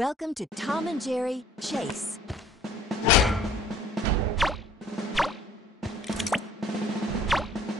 Welcome to Tom and Jerry Chase.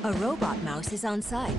A robot mouse is on site.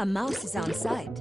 A mouse is on site.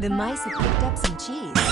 The mice have picked up some cheese.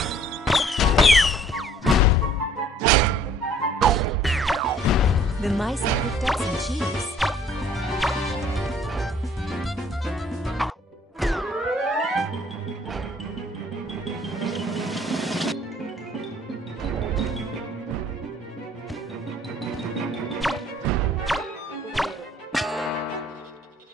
The mice have picked up some cheese.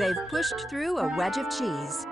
They've pushed through a wedge of cheese.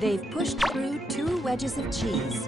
They've pushed through two wedges of cheese.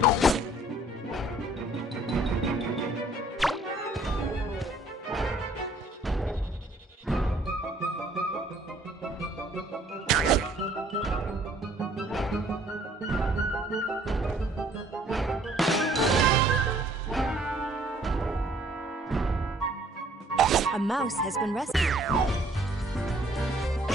A mouse has been rescued.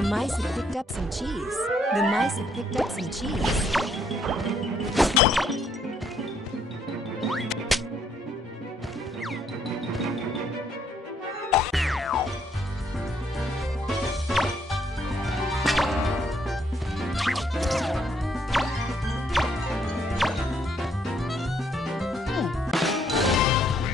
The mice have picked up some cheese. The mice have picked up some cheese.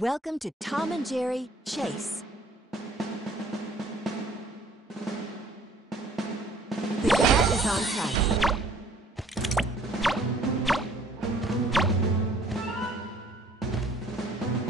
Welcome to Tom and Jerry Chase. The cat is on site.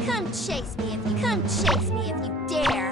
Come chase me if you come chase me if you dare.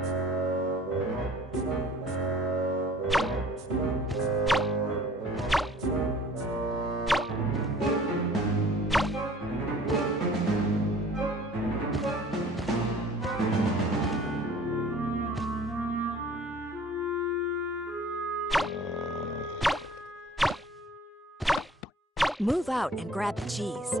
move out and grab the cheese.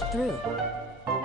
Has pushed through.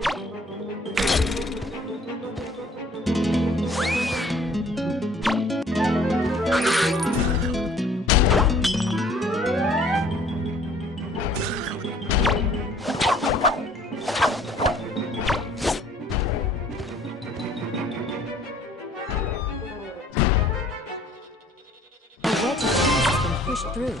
Through.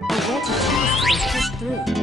The wedge of has through.